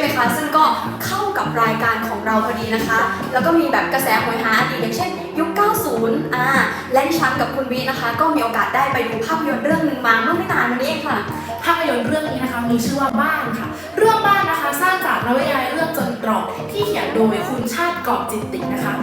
ไหมคะ ซึ่งก็เข้ากับรายการของเราพอดีนะคะ แล้วก็มีแบบกระแสหวยหาอดีตอย่างเช่น ยุค 90 อ่าและดิฉันกับคุณวีนะคะ ก็มีโอกาสได้ไปดูภาพยนตร์เรื่องหนึ่งมาเมื่อไม่นานมานี้เองค่ะ ภาพยนตร์เรื่องนี้นะคะมีชื่อว่าบ้านค่ะ เรื่องบ้านนะคะสร้างจากนวนิยายเรื่องจนตรอกที่เขียนโดยคุณชาติกอบจิตตินะคะ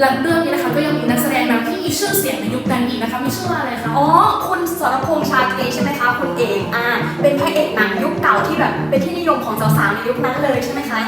และเรื่องนี้นะคะก็ยังมีนักแสดงนำที่มีชื่อเสียงในยุคนั้นอีกนะคะมีชื่อว่าอะไรคะอ๋อคุณสรพงษ์ชาตรีใช่ไหมคะคุณเอกอ่าเป็นพระเอกหนังยุคเก่าที่แบบเป็นที่นิยมของสาวๆในยุคนั้นเลยใช่ไหมคะ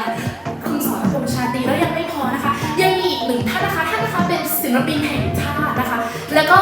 คุณสรพงษ์ชาตรีแล้วยังไม่พอนะคะ ยังมีอีกหนึ่งท่านนะคะท่านนะคะเป็นศิลปินแห่งชาตินะคะ แล้วก็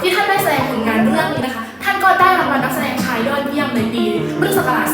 ที่ท่านได้แสดงผลงานเรื่องนี้นะคะ ท่านก็ได้รางวัลนักแสดงชายยอดเยี่ยมในปีพุทธศักราช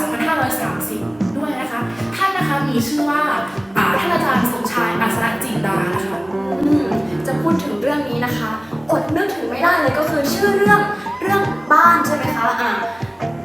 2530 ด้วยนะคะ มีชื่อว่าอ่าท่านอาจารย์สมชายอัศรจินดานะคะอืมจะพูดถึงเรื่องนี้นะคะอดนึกถึงไม่ได้เลยก็คือชื่อเรื่องเรื่องบ้านใช่ไหมคะอ่า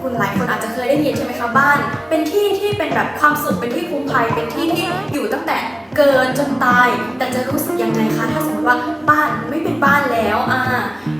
คุณหลายคนอาจจะเคยได้ยินใช่ไหมคะบ้าน เป็นที่ที่เป็นแบบความสุขเป็นที่คุ้มภัยเป็นที่ที่อยู่ตั้งแต่เกินจนตาย แต่จะรู้สึกยังไงคะถ้าสมมติว่าบ้านไม่เป็นบ้านแล้วอ่า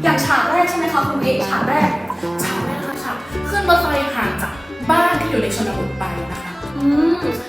อย่างฉากแรกใช่ไหมคะคุณเอกฉากแรกฉากแรกค่ะฉากขึ้นรถไฟห่างจากบ้านที่อยู่ในชนบทไปนะคะ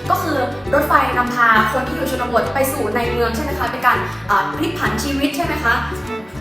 ก็คือรถไฟนำพาคนที่อยู่ชนบทไปสู่ในเมืองใช่ไหมคะเป็นการพลิกผันชีวิตใช่ไหมคะ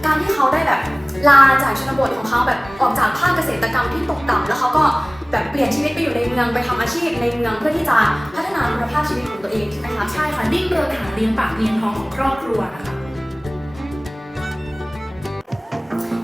การที่เขาได้แบบลาจากชนบทของเขาแบบออกจากภาคเกษตรกรรมที่ตกต่ำแล้วเขาก็แบบเปลี่ยนชีวิตไปอยู่ในเมืองไปทำอาชีพในเมืองเพื่อที่จะพัฒนาคุณภาพชีวิตของตัวเองใช่ไหมคะใช่ค่ะดิ้นรนหาเลี้ยงปากเลี้ยงท้องของครอบครัวนะคะ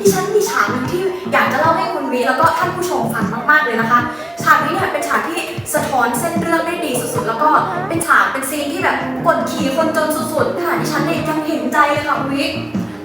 ดิฉันมีฉากหนึ่งที่อยากจะเล่าให้คุณวีแล้วก็ท่านผู้ชมฟังมากๆเลยนะคะ ที่สะท้อนเส้นเรื่องได้ดีสุดๆ แล้วก็เป็นฉากเป็นซีนที่แบบกดขี่คนจนสุดๆค่ะดิฉันเนี่ยยังเห็นใจเลยค่ะคุณวี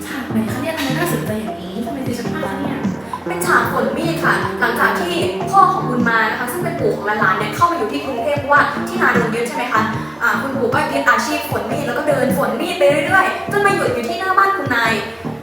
ฉากไหนคะเนี่ยทำไมน่าสนใจอย่างนี้ทำไมดิฉันพลาดเนี่ยเป็นฉากขนมีดค่ะ หลังจากที่พ่อของบุญมานะคะซึ่งเป็นปู่ของหลานๆเนี่ยเข้ามาอยู่ที่กรุงเทพเพราะว่าที่นาโดนยึดใช่ไหมคะอ่าคุณปู่ก็ยึดอาชีพขนมีดแล้วก็เดินขนมีดไปเรื่อยๆจนมาหยุดอยู่ที่หน้าบ้านคุณนาย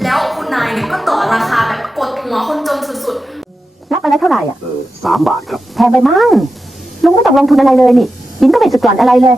แล้วคุณนายเนี่ยก็ต่อราคาแบบกดหัวคนจนสุดรับอะไรเท่าไหร่อะเออสามบาทครับแพงไปมั้ง ลุงไม่ต้องลงทุนอะไรเลยนี่หินก็ไม่สึกกร่อนอะไรเลย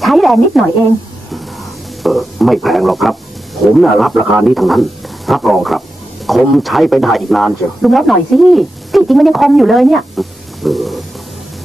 ใช้แรงนิดหน่อยเอง เออไม่แพงหรอกครับ ผมน่ะรับราคานี้ทั้งนั้น รับรองครับ คมใช้ไปได้อีกนานเชียวลุงลดหน่อยสิที่จริงมันยังคมอยู่เลยเนี่ยเออ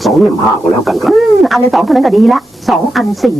สองเล่มห้าก็แล้วกันครับ อืมอันเลยสองเท่านั้นก็ดีละสองอันสี่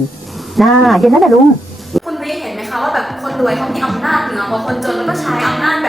น่าเย็นนั้นแหละลุงๆคุณวิเห็นไหมคะว่าแบบคนรวยเขามีอำนาจเหนือกว่าคนจนแล้วก็ใช้อำนาจแบบ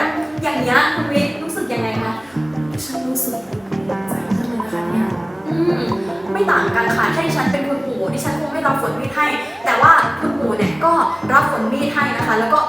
ดิฉันเป็นคุณปู่ดิฉันคงไม่รับฝนมีดให้ แต่ว่าคุณปู่เนี่ยก็รับฝนมีดให้นะคะ แล้วก็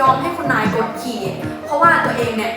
ยอมให้คุณนายกดขี่ เพราะว่าตัวเองเนี่ย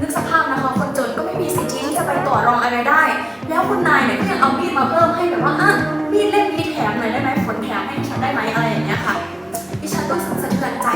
นึกสภาพนะคะคนจนก็ไม่มีสิทธิที่จะไปต่อรองอะไรได้ แล้วคุณนายเนี่ยก็ยังเอามีดมาเพิ่มให้แบบว่าอะมีดเล่มนี้แถมหน่อยได้ไหมฝนแถมให้ดิฉันได้ไหมอะไรอย่างเงี้ยค่ะดิฉันรู้สึกสะเทือนใจ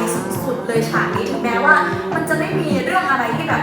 สุดๆเลยฉากนี้ถึงแม้ว่า มันจะไม่มีเรื่องอะไรที่แบบ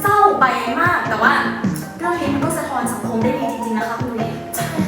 เศร้าไปมากแต่ว่าเรื่องนี้มันก็สะท้อนสังคมได้ดีจริงๆนะคะคุณวิใช่ค่ะเดี๋ย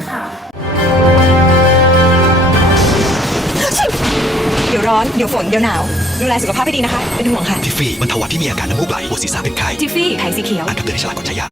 ร้อน เดี๋ยวฝน เดี๋ยวหนาว ดูแลสุขภาพให้ดีนะคะ เป็นห่วงค่ะ ทิฟฟี่บรรเทาหวัดที่มีอาการน้ำมูกไหลปวดศีรษะเป็นไข้จิฟฟี่แผงสีเขียว อ่านคำเตือนในฉลากก่อนใช้ยา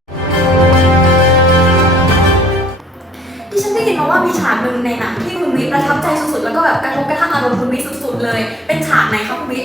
ดิฉันได้ยินมาว่ามีฉากหนึ่งในหนังที่คุณวิประทับใจสุดๆ แล้วก็แบบกระทบกระทั่งอารมณ์คุณวิสุดๆ เลย เป็นฉากไหนคะคุณวิ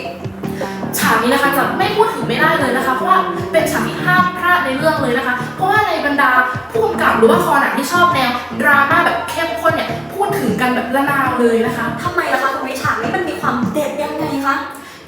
ฉากนี้นะคะจะไม่พูดถึงไม่ได้เลยนะคะ เพราะว่าเป็นฉากที่ห้ามพลาดในเรื่องเลยนะคะ เพราะว่าในบรรดาผู้กำกับหรือว่าคอหนังที่ชอบแนวดราม่าแบบเข้มข้นเนี่ยพูดถึงกันแบบละนาวเลยนะคะทำไมล่ะคะคุณวิฉากนี้มันมีความเด็ดยังไงคะ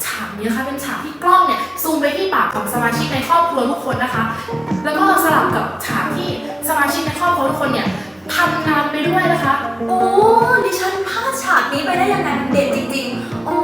ฉากนี้นะคะเป็นฉากที่กล้องเนี่ยซูมไปที่ปากของสมาชิกในครอบครัวทุกคนนะคะ แล้วก็สลับกับฉากที่สมาชิกในครอบครัวทุกคนเนี่ย ทำงานไปด้วยนะคะ โอ้ดิฉันพลาดฉากนี้ไปได้ยังไงมันเด็ดจริงๆอ๋อ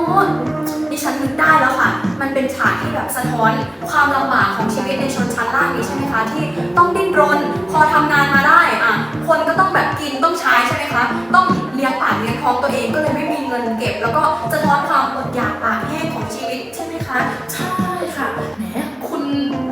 ดิฉันนึกได้แล้วค่ะ มันเป็นฉากที่แบบสะท้อน ความลำบากของชีวิตในชนชั้นล่างนี้ใช่ไหมคะ ที่ต้องดิ้นรน พอทำงานมาได้อะคนก็ต้องแบบกินต้องใช้ใช่ไหมคะ ต้องเลี้ยงปากเลี้ยงท้องตัวเองก็เลยไม่มีเงินเก็บ แล้วก็สะท้อนความอดอยากปากแห้งของชีวิตใช่ไหมคะ ใช่ค่ะ แหม คุณ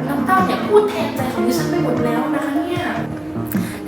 น้ำเต้าเนี่ยพูดแทนใจของดิฉันไปหมดแล้วนะคะ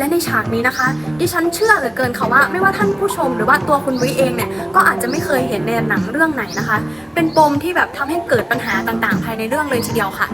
และในฉากนี้นะคะ ดิฉันเชื่อเหลือเกินค่ะว่า ไม่ว่าท่านผู้ชมหรือว่าตัวคุณวิเองเนี่ยก็อาจจะไม่เคยเห็นในหนังเรื่องไหนนะคะ เป็นปมที่แบบทำให้เกิดปัญหาต่างๆ ภายในเรื่องเลยทีเดียวค่ะ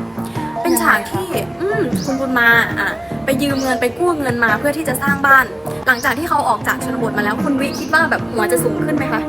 เป็นฉากที่อืมคุณบุญมาอะไปยืมเงินไปกู้เงินมาเพื่อที่จะสร้างบ้าน หลังจากที่เขาออกจากชนบทมาแล้วคุณวิคิดว่าแบบหัวจะสูงขึ้นไหมคะ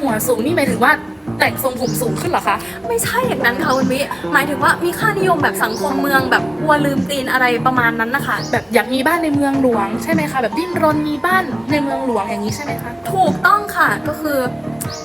หัวสูงนี่หมายถึงว่า แต่งทรงผมสูงขึ้นเหรอคะ ไม่ใช่อย่างนั้นค่ะคุณวิหมายถึงว่ามีค่านิยมแบบสังคมเมืองแบบวัวลืมตีนอะไรประมาณนั้นนะคะ แบบอยากมีบ้านในเมืองหลวงใช่ไหมคะแบบดิ้นรนมีบ้านในเมืองหลวงอย่างนี้ใช่ไหมคะถูกต้องค่ะก็คือ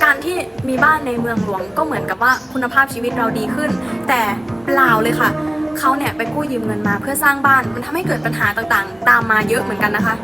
การที่มีบ้านในเมืองหลวงก็เหมือนกับว่าคุณภาพชีวิตเราดีขึ้น แต่เปล่าเลยค่ะ เขาเนี่ยไปกู้ยืมเงินมาเพื่อสร้างบ้าน มันทำให้เกิดปัญหาต่างๆ ตามมาเยอะเหมือนกันนะคะ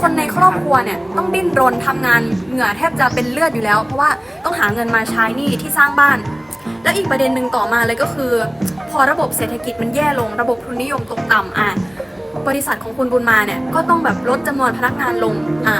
คนในครอบครัวเนี่ยต้องดิ้นรนทำงานเหงื่อแทบจะเป็นเลือดอยู่แล้ว เพราะว่าต้องหาเงินมาใช้หนี้ที่สร้างบ้าน แล้วอีกประเด็นหนึ่งต่อมาเลยก็คือ พอระบบเศรษฐกิจมันแย่ลง ระบบทุนนิยมตกต่ำอะบริษัทของคุณบุญมาเนี่ยก็ต้องแบบลดจำนวนพนักงานลงอะ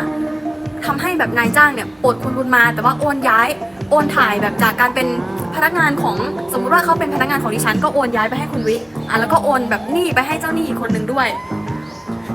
ทำให้แบบนายจ้างเนี่ยปลดคุณบุญมา แต่ว่าโอนย้าย โอนถ่ายแบบจากการเป็นพนักงานของสมมุติว่าเขาเป็นพนักงานของดิฉันก็โอนย้ายไปให้คุณวิอะแล้วก็โอนแบบหนี้ไปให้เจ้าหนี้อีกคนหนึ่งด้วย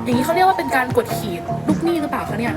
อย่างนี้เขาเรียกว่าเป็นการกดขี่ลูกหนี้หรือเปล่าคะเนี่ย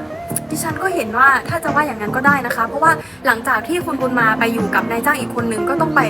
ดิฉันก็เห็นว่าถ้าจะว่าอย่างนั้นก็ได้นะคะ เพราะว่าหลังจากที่คุณบุญมาไปอยู่กับนายจ้างอีกคนหนึ่งก็ต้องไป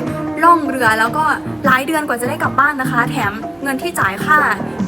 ล่องเรือแล้วก็หลายเดือนกว่าจะได้กลับบ้านนะคะ แถมเงินที่จ่ายค่า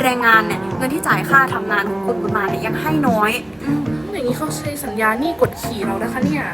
แรงงานเนี่ยเงินที่จ่ายค่าทำงานของคุณบุญมาเนี่ยยังให้น้อยอืมอย่างนี้เขาใช้สัญญาหนี้กดขี่เรานะคะเนี่ย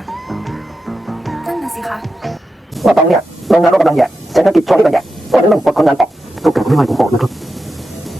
นั่นน่ะสิคะว่าตอนเนี้ยโรงงานเรากำลังแย่เศรษฐกิจช่วงนี้ก็แย่ตอนนี้ต้องปลดคนงานออกต้องการไม่ไล่ผมออกนะครับ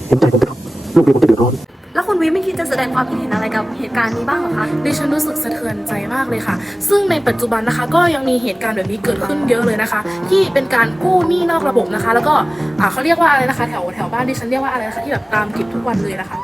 เห็นใจผมนะครับลูกเมียผมจะเดือดร้อนแล้วคุณวิไม่คิดจะแสดงความคิดเห็นอะไรกับเหตุการณ์นี้บ้างเหรอคะดิฉันรู้สึกสะเทือนใจมากเลยค่ะ ซึ่งในปัจจุบันนะคะ ก็ยังมีเหตุการณ์แบบนี้เกิดขึ้นเยอะเลยนะคะ ที่เป็นการกู้หนี้นอกระบบนะคะ แล้วก็อ่าเขาเรียกว่าอะไรนะคะ แถวแถวบ้านดิฉันเรียกว่าอะไรนะคะที่แบบตามเก็บทุกวันเลยนะคะ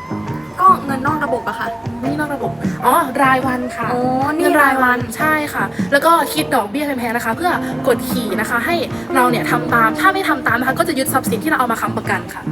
ก็เงินนอกระบบอะค่ะหนี้นอกระบบ อ๋อรายวันค่ะโอ้เงินี่รายวันใช่ค่ะ แล้วก็คิดดอกเบี้ยแพงๆนะคะ เพื่อกดขี่นะคะ ให้เราเนี่ยทำตามถ้าไม่ทำตามนะคะก็จะยึดทรัพย์สินที่เราเอามาค้ำประกันค่ะ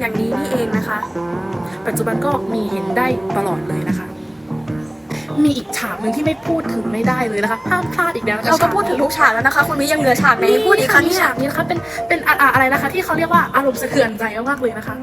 อย่างนี้นี่เองนะคะ ปัจจุบันก็มีเห็นได้ตลอดเลยนะคะ มีอีกฉากหนึ่งที่ไม่พูดถึงไม่ได้เลยนะคะห้ามพลาดอีกแล้วนะคะ เราก็ฉพูดถึงทุกฉากแล้วนะคะ คุณวิยังเหลือฉากไหนให้พูดอีกคะมีเนี่ยฉากนี้นะคะเป็นเป็นอะอะอะไรนะคะ ที่เขาเรียกว่าอารมณ์สะเทือนใจมากๆเลยนะคะ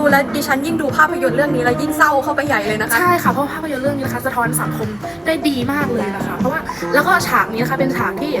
ดูแล้วดิฉันยิ่งดูภาพยนตร์เรื่องนี้แล้วยิ่งเศร้าเข้าไปใหญ่เลยนะคะ ใช่ค่ะเพราะภาพยนตร์เรื่องนี้นะคะสะท้อนสังคมได้ดีมากเลยนะคะ เพราะว่าแล้วก็ฉากนี้นะคะเป็นฉากที่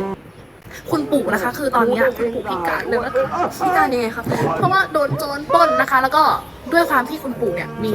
คุณปู่นะคะ คือตอนเนี้ยคุณปู่พิการเลยนะคะพี่การยังไงครับเพราะว่าโดนโจรปล้นนะคะ แล้วก็ด้วยความที่คุณปู่เนี่ยมี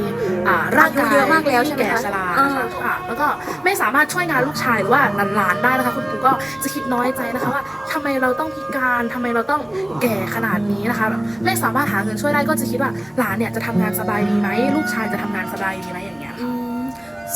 อ่าร่างกายอายุเยอะมากแล้วใช่ไหมแก่คะชราอ่านะคะค่ะแล้วก็ไม่สามารถช่วยงานลูกชายหรือว่าหลานๆได้นะคะ คุณปู่ก็จะคิดน้อยใจนะคะว่าทำไมเราต้องพิการทำไมเราต้องแก่ขนาดนี้นะคะแบบไม่สามารถหาเงินช่วยได้ก็จะคิดว่าหลานเนี่ยจะทำงานสบายดีไหมลูกชายจะทำงานสบายดีไหมอย่างเงี้ยอืม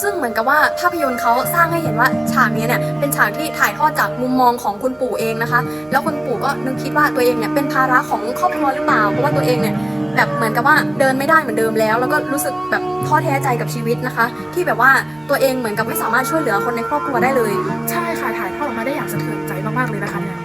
ซึ่งเหมือนกับว่าภาพยนตร์เขาสร้างให้เห็นว่าฉากนี้เนี่ยเป็นฉากที่ถ่ายทอดจากมุมมองของคุณปู่เองนะคะ แล้วคุณปู่ก็นึกคิดว่าตัวเองเนี่ยเป็นภาระของครอบครัวหรือเปล่าเพราะว่าตัวเองเนี่ยแบบเหมือนกับว่าเดินไม่ได้เหมือนเดิมแล้ว แล้วก็รู้สึกแบบท้อแท้ใจกับชีวิตนะคะ ที่แบบว่าตัวเองเหมือนกับไม่สามารถช่วยเหลือคนในครอบครัวได้เลย ใช่ค่ะถ่ายทอดออกมาได้อย่างสะเทือนใจมากๆเลยนะคะเนี่ย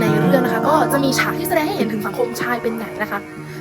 ในเรื่องนะคะก็จะมีฉากที่แสดงให้เห็นถึงสังคมชายเป็นใหญ่นะคะ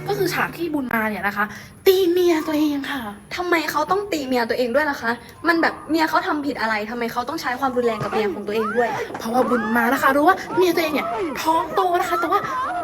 ก็คือฉากที่บุญมาเนี่ยนะคะ ตีเมียตัวเองค่ะ ทำไมเขาต้องตีเมียตัวเองด้วยล่ะคะ มันแบบเมียเขาทำผิดอะไรทำไมเขาต้องใช้ความรุนแรงกับเมียของตัวเองด้วย เพราะว่าบุญมานะคะรู้ว่าเมียตัวเองเนี่ยท้องโตนะคะ แต่ว่า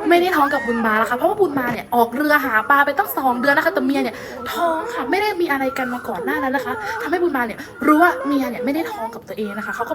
ไม่ได้ท้องกับบุญมานะคะ เพราะว่าบุญมาเนี่ยออกเรือหาปลาไปตั้งสองเดือนนะคะแต่เมียเนี่ยท้องค่ะไม่ได้มีอะไรกันมาก่อนหน้านั้นนะคะทำให้บุญมาเนี่ยรู้ว่าเมียเนี่ยไม่ได้ท้องกับตัวเองนะคะเขาก็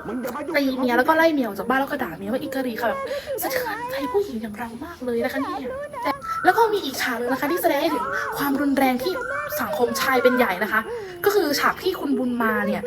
ตีเมียแล้วก็ไล่เมียออกจากบ้านแล้วก็ด่าเมียว่าอิกรีค่ะแบบสะเทือนใจผู้หญิงอย่างเรามากเลยนะคะเนี่ยแต่ แล้วก็มีอีกฉากหนึงนะคะ ที่แสดงให้ถึงความรุนแรงที่สังคมชายเป็นใหญ่นะคะ ก็คือฉากที่คุณบุญมาเนี่ย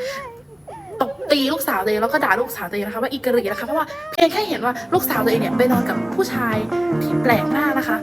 ตบตีลูกสาวตัวเองแล้วก็ด่าลูกสาวตัวเองนะคะว่าอีกรีนะคะเพราะว่าเพียงแค่เห็นว่าลูกสาวตัวเองเนี่ยไปนอนกับผู้ชายที่แปลกหน้านะคะ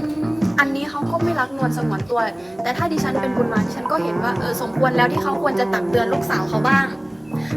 อืมอันนี้เขาก็ไม่รักนวลสงวนตัว แต่ถ้าดิฉันเป็นบุญมาดิฉันก็เห็นว่าเออสมควรแล้วที่เขาควรจะตักเตือนลูกสาวเขาบ้าง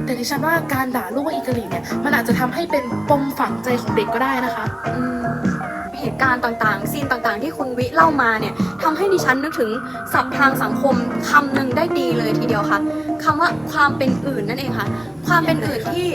แต่ดิฉันว่าการด่าลูกว่าอีกรีเนี่ยมันอาจจะทำให้เป็นปมฝังใจของเด็กก็ได้นะคะอืม เหตุการณ์ต่างๆ ซีนต่างๆ ที่คุณวิเล่ามาเนี่ยทำให้ดิฉันนึกถึงศัพท์ทางสังคมคำหนึ่งได้ดีเลยทีเดียวค่ะคำว่าความเป็นอื่นนั่นเองค่ะ ความเป็นอื่นที่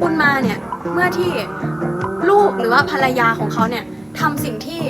คุณมาเนี่ยเมื่อที่ลูกหรือว่าภรรยาของเขาเนี่ยทำสิ่งที่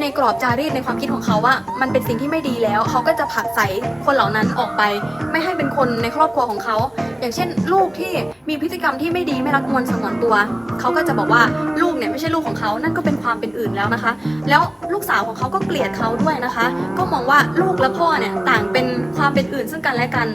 ในกรอบจารีตในความคิดของเขาว่า มันเป็นสิ่งที่ไม่ดีแล้ว เขาก็จะผลักใสคนเหล่านั้นออกไป ไม่ให้เป็นคนในครอบครัวของเขา อย่างเช่น ลูกที่มีพฤติกรรมที่ไม่ดีไม่รักมวลสงวนตัว เขาก็จะบอกว่าลูกเนี่ยไม่ใช่ลูกของเขา นั่นก็เป็นความเป็นอื่นแล้วนะคะ แล้วลูกสาวของเขาก็เกลียดเขาด้วยนะคะ ก็มองว่าลูกและพ่อเนี่ยต่างเป็นความเป็นอื่นซึ่งกันและกัน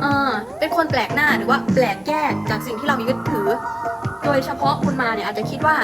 เออเป็นคนแปลกหน้าหรือว่าแปลกแยกจากสิ่งที่เรายึดถือ โดยเฉพาะคุณมาเนี่ยอาจจะคิดว่า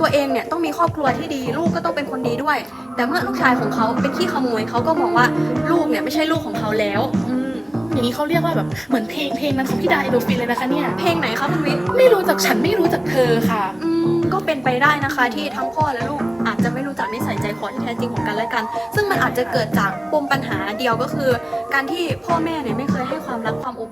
ตัวเองเนี่ยต้องมีครอบครัวที่ดีลูกก็ต้องเป็นคนดีด้วย แต่เมื่อลูกชายของเขาเป็นขี้ขโมยเขาก็มองว่าลูกเนี่ยไม่ใช่ลูกของเขาแล้วอืมอย่างนี้เขาเรียกว่าแบบเหมือนเพลงเพลงนั้นของพี่ดาเอโดฟินเลยนะคะเนี่ยเพลงไหนคะคุณวิทย์ไม่รู้จักฉันไม่รู้จักเธอค่ะ อืมก็เป็นไปได้นะคะที่ทั้งพ่อและลูกอาจจะไม่รู้จักนิสัยใจคอที่แท้จริงของกันและกัน ซึ่งมันอาจจะเกิดจากปมปัญหาเดียวก็คือ การที่พ่อแม่เนี่ยไม่เคยให้ความรักความอบ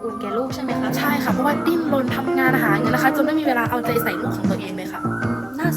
อุ่นแก่ลูกใช่ไหมคะใช่ค่ะเพราะว่าดิ้นรนทำงานหาเงินนะคะจนไม่มีเวลาเอาใจใส่ลูกของตัวเองเลยค่ะน่า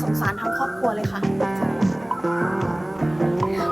สงสารทั้งครอบครัวเลยค่ะ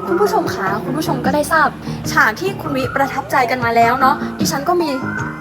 คุณผู้ชมคะคุณผู้ชมก็ได้ทราบ ฉากที่คุณวิประทับใจกันมาแล้วเนาะดิฉันก็มี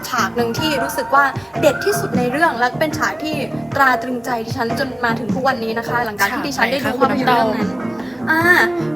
ฉากหนึ่งที่รู้สึกว่าเด็ดที่สุดในเรื่องและเป็นฉากที่ตราตรึงใจดิฉันจนมาถึงทุกวันนี้นะคะ หลังจากที่ดิฉันได้ดูภาพยนตร์เรื่องนั้นอ่า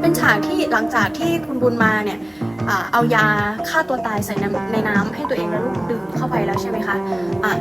เป็นฉากที่หลังจากที่คุณบุญมาเนี่ยอ่า เอายาฆ่าตัวตายใส่น้ำในน้ำให้ตัวเองและลูกดื่มเข้าไปแล้วใช่ไหมคะอะ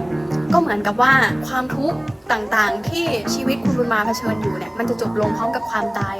ก็เหมือนกับว่าความทุกข์ต่างๆที่ชีวิตคุณบุญมาเผชิญอยู่เนี่ยมันจะจบลงพร้อมกับความตาย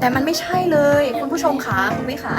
แต่มันไม่ใช่เลยคุณผู้ชมขาคุณวิขา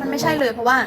มันไม่ใช่เลยเพราะว่า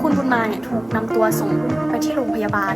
คุณบุญมาเนี่ยถูกนำตัวส่งไปที่โรงพยาบาล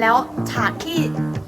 แล้วฉากที่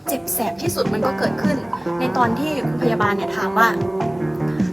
เจ็บแสบที่สุดมันก็เกิดขึ้น ในตอนที่คุณพยาบาลเนี่ยถามว่า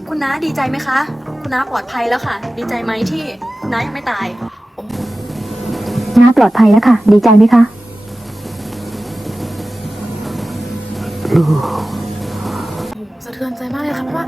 คุณน้าดีใจไหมคะ คุณน้าปลอดภัยแล้วค่ะ ดีใจไหมที่คุณน้ายังไม่ตาย น้าปลอดภัยแล้วค่ะ ดีใจไหมคะโอ้โหสะเทือนใจมากเลยค่ะเพราะว่า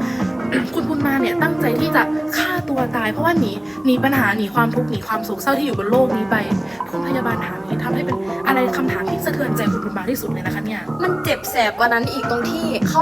คุณบุญมาเนี่ยตั้งใจที่จะฆ่าตัวตาย เพราะว่าหนีหนีปัญหาหนีความทุกข์หนีความโศกเศร้าที่อยู่บนโลกนี้ไปคุณพยาบาลถามนี้ทำให้เป็นอะไรคำถามที่สะเทือนใจคุณบุญมาที่สุดเลยนะคะเนี่ยมันเจ็บแสบกว่านั้นอีกตรงที่เขา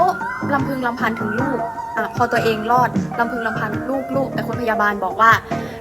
ลำพึงลำพันถึงลูกอพอตัวเองรอดลำพึงลำพันลูกลูกแต่คุณพยาบาลบอกว่า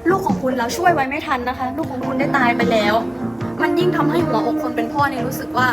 ลูกของคุณเราช่วยไว้ไม่ทันนะคะ ลูกของคุณได้ตายไปแล้ว มันยิ่งทำให้หัวอกคนเป็นพ่อเนี่ยรู้สึกว่า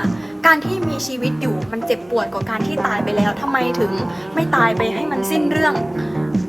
การที่มีชีวิตอยู่มันเจ็บปวดกว่าการที่ตายไปแล้วทำไมถึงไม่ตายไปให้มันสิ้นเรื่อง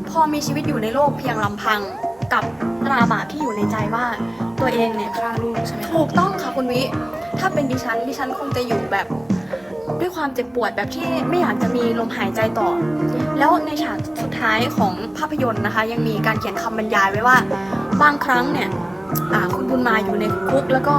พอมีชีวิตอยู่ในโลกเพียงลำพังกับตราบาปที่อยู่ในใจว่า ตัวเองเนี่ยฆ่าลูกใช่ไหมถูกต้องค่ะคุณวิถ้าเป็นดิฉันดิฉันคงจะอยู่แบบด้วยความเจ็บปวดแบบที่ไม่อยากจะมีลมหายใจต่อ แล้วในฉากสุดท้ายของภาพยนตร์นะคะ ยังมีการเขียนคำบรรยายไว้ว่า บางครั้งเนี่ยคุณบุญมาอยู่ในคุกแล้วก็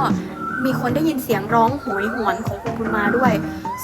มีคนได้ยินเสียงร้องโหยหวนของคุณบุญมาด้วย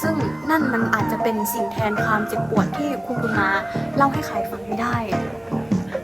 ซึ่งนั่นมันอาจจะเป็นสิ่งแทนความเจ็บปวดที่คุณบุญมาเล่าให้ใครฟังไม่ได้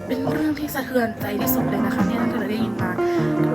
เป็นเรื่องที่สะเทือนใจที่สุดเลยนะคะเนี่ยตั้งแต่เราได้ยินมา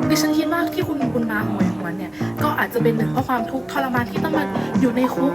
ดิฉันคิดว่าที่คุณบุญมาหวยหวนเนี่ยก็อาจจะเป็นหนึ่งเพราะความทุกข์ทรมานที่ต้องมาอยู่ในคุก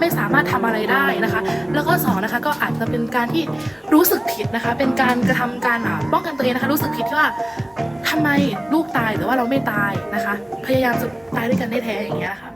ไม่สามารถทำอะไรได้นะคะ แล้วก็สองนะคะก็อาจจะเป็นการที่รู้สึกผิดนะคะ เป็นการกระทำการอ่าป้องกันตัวเองนะคะ รู้สึกผิดที่ว่า ทำไมลูกตายแต่ว่าเราไม่ตายนะคะ พยายามจะตายด้วยกันได้แท้อย่างเงี้ยค่ะ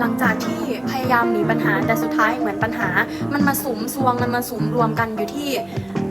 หลังจากที่พยายามหนีปัญหาแต่สุดท้ายเหมือนปัญหา มันมาสุมซวงมันมาสุมรวมกันอยู่ที่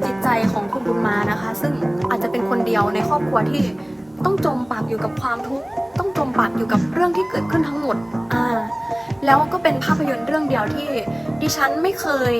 จิตใจของคุณบุญมานะคะ ซึ่งอาจจะเป็นคนเดียวในครอบครัวที่ต้องจมปากอยู่กับความทุกข์ต้องจมปากอยู่กับเรื่องที่เกิดขึ้นทั้งหมดอ่าแล้วก็เป็นภาพยนตร์เรื่องเดียวที่ดิฉันไม่เคย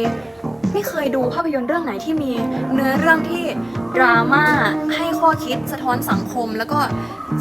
ไม่เคยดูภาพยนตร์เรื่องไหนที่มีเนื้อเรื่องที่ดราม่าให้ข้อคิดสะท้อนสังคม แล้วก็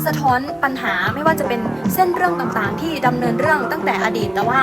สะท้อนปัญหาไม่ว่าจะเป็นเส้นเรื่องต่างๆ ที่ดำเนินเรื่องตั้งแต่อดีต แต่ว่า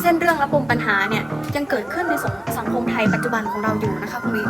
เส้นเรื่องและปมปัญหาเนี่ยยังเกิดขึ้นในสังสังคมไทยปัจจุบันของเราอยู่นะคะคุณวิ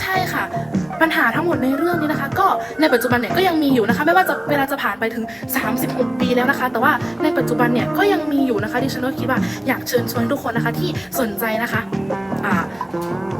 ใช่ค่ะ ปัญหาทั้งหมดในเรื่องนี้นะคะ ก็ในปัจจุบันเนี่ยก็ยังมีอยู่นะคะ ไม่ว่าจะเวลาจะผ่านไปถึง 36 ปีแล้วนะคะ แต่ว่าในปัจจุบันเนี่ยก็ยังมีอยู่นะคะดิฉันก็คิดว่าอยากเชิญชวนทุกคนนะคะที่สนใจนะคะอ่า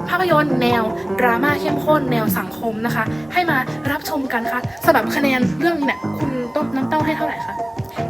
ภาพยนตร์แนวดราม่าเข้มข้นแนวสังคมนะคะ ให้มารับชมกันค่ะสำหรับคะแนนเรื่องนี้เนี่ยคุณต้นน้ำเต้าให้เท่าไหร่คะ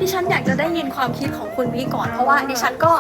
ดิฉันอยากจะได้ยินความคิดของคุณวิก่อนเพราะว่าดิฉันก็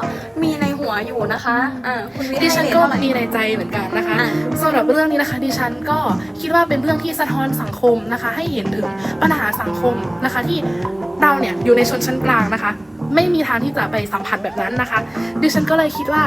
มีในหัวอยู่นะคะอ่าคุณวิดิฉันให้เรทก็เท่าไหร่มีในใจเหมือนกันนะคะอะสำหรับเรื่องนี้นะคะ ดิฉันก็คิดว่าเป็นเรื่องที่สะท้อนสังคมนะคะ ให้เห็นถึงปัญหาสังคมนะคะ ที่เราเนี่ยอยู่ในชนชั้นกลางนะคะ ไม่มีทางที่จะไปสัมผัสแบบนั้นนะคะ ดิฉันก็เลยคิดว่า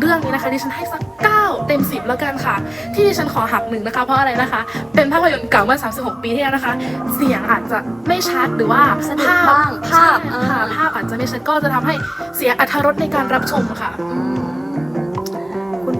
เรื่องนี้นะคะ ดิฉันให้สัก 9 เต็ม 10 แล้วกันค่ะ ที่ดิฉันขอหักหนึ่งนะคะ เพราะอะไรนะคะ เป็นภาพยนตร์เก่าเมื่อ 36 ปีที่แล้วนะคะ เสียงอาจจะไม่ชัดหรือว่าสนุกบ้างภาพใช่ค่ะอ่าภาพอาจจะไม่ชัดก็จะทำให้เสียอรรถรสในการรับชมค่ะอืมคุณ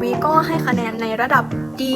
วีก็ให้คะแนนในระดับดี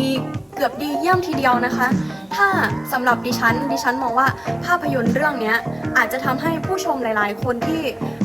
เกือบดีเยี่ยมทีเดียวนะคะ ถ้าสำหรับดิฉันดิฉันมองว่าภาพยนตร์เรื่องนี้อาจจะทำให้ผู้ชมหลาย ๆ คนที่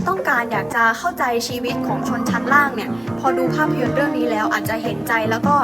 ต้องการอยากจะเข้าใจชีวิตของชนชั้นล่างเนี่ย พอดูภาพยนตร์เรื่องนี้แล้วอาจจะเห็นใจแล้วก็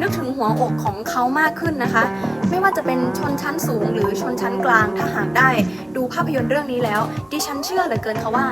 นึกถึงหัวอกของเขามากขึ้นนะคะ ไม่ว่าจะเป็นชนชั้นสูงหรือชนชั้นกลางถ้าหากได้ดูภาพยนตร์เรื่องนี้แล้ว ดิฉันเชื่อเหลือเกินค่ะว่า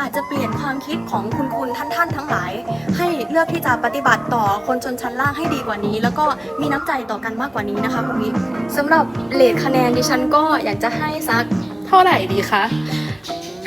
อาจจะเปลี่ยนความคิดของคุณคุณท่านท่านทั้งหลาย ให้เลือกที่จะปฏิบัติต่อคนชนชั้นล่างให้ดีกว่านี้ แล้วก็มีน้ำใจต่อกันมากกว่านี้นะคะคุณวิสำหรับเลทคะแนนดิฉันก็อยากจะให้สักเท่าไหร่ดีคะ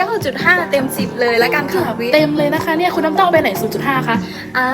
9.5 เต็ม 10 เลยแล้วกันค่ะวิเต็มเลยนะคะเนี่ยคุณน้ำเต้าไปไหน 0.5 คะ อ่า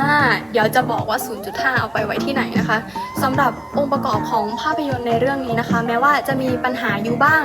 เดี๋ยวจะบอกว่า 0.5 เอาไปไว้ที่ไหนนะคะสำหรับองค์ประกอบของภาพยนตร์ในเรื่องนี้นะคะ แม้ว่าจะมีปัญหาอยู่บ้าง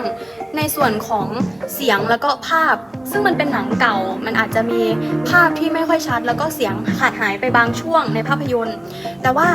ในส่วนของเสียงแล้วก็ภาพ ซึ่งมันเป็นหนังเก่า มันอาจจะมีภาพที่ไม่ค่อยชัด แล้วก็เสียงขาดหายไปบางช่วงในภาพยนตร์ แต่ว่า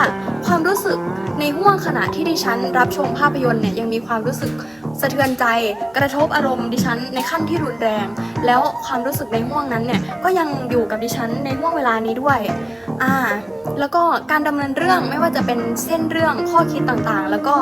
ความรู้สึก ในห่วงขณะที่ดิฉันรับชมภาพยนตร์เนี่ยยังมีความรู้สึกสะเทือนใจ กระทบอารมณ์ดิฉันในขั้นที่รุนแรง แล้วความรู้สึกในห่วงนั้นเนี่ยก็ยังอยู่กับดิฉันในห่วงเวลานี้ด้วยอ่าแล้วก็การดำเนินเรื่องไม่ว่าจะเป็นเส้นเรื่องข้อคิดต่างๆ แล้วก็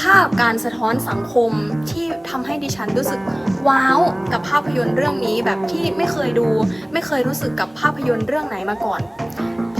ภาพการสะท้อนสังคมที่ทำให้ดิฉันรู้สึกว้าวกับภาพยนตร์เรื่องนี้แบบที่ไม่เคยดู ไม่เคยรู้สึกกับภาพยนตร์เรื่องไหนมาก่อน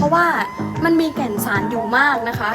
เพราะว่ามันมีแก่นสารอยู่มากนะคะ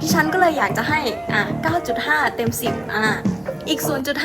ดิฉันก็เลยอยากจะให้อะ9.5 เต็ม 10อะอีก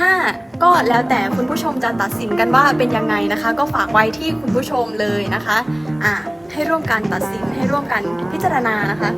0.5 ก็แล้วแต่คุณผู้ชมจะตัดสินกันว่าเป็นยังไงนะคะ ก็ฝากไว้ที่คุณผู้ชมเลยนะคะอะ ให้ร่วมกันตัดสินให้ร่วมกันพิจารณานะคะ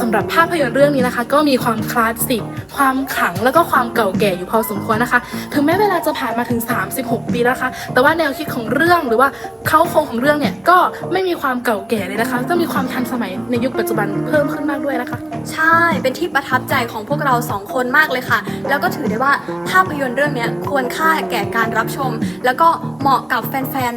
สำหรับภาพยนตร์เรื่องนี้นะคะ ก็มีความคลาสสิกความขลังแล้วก็ความเก่าแก่อยู่พอสมควรนะคะ ถึงแม้เวลาจะผ่านมาถึง 36 ปีแล้วนะคะแต่ว่าแนวคิดของเรื่องหรือว่าเขาโครงของเรื่องเนี่ยก็ไม่มีความเก่าแก่เลยนะคะ ก็มีความทันสมัยในยุคปัจจุบันเพิ่มขึ้นมากด้วยนะคะ ใช่เป็นที่ประทับใจของพวกเราสองคนมากเลยค่ะ แล้วก็ถือได้ว่าภาพยนตร์เรื่องเนี้ยควรค่าแก่การรับชม แล้วก็เหมาะกับแฟน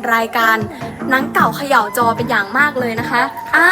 ๆรายการหนังเก่าเขย่าจอเป็นอย่างมากเลยนะคะอ่า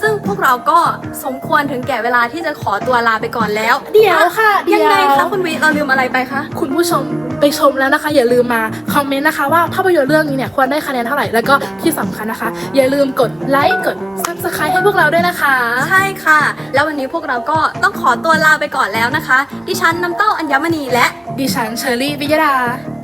ซึ่งพวกเราก็สมควรถึงแก่เวลาที่จะขอตัวลาไปก่อนแล้วเดี๋ยวค่ะเดี๋ยวยังไงคะคุณวิเราลืมอะไรไปคะ คุณผู้ชมไปชมแล้วนะคะ อย่าลืมมาคอมเมนต์นะคะว่าภาพยนตร์เรื่องนี้เนี่ยควรได้คะแนนเท่าไหร่แล้วก็ที่สำคัญนะคะ อย่าลืมกดไลค์กด subscribe ให้พวกเราด้วยนะคะ ใช่ค่ะ แล้ววันนี้พวกเราก็ต้องขอตัวลาไปก่อนแล้วนะคะ ดิฉันน้ำเต้าอัญมณีและ ดิฉันเชอรี่วิยดา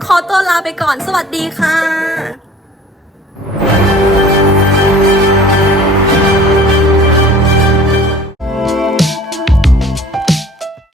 ขอตัวลาไปก่อน สวัสดีค่ะ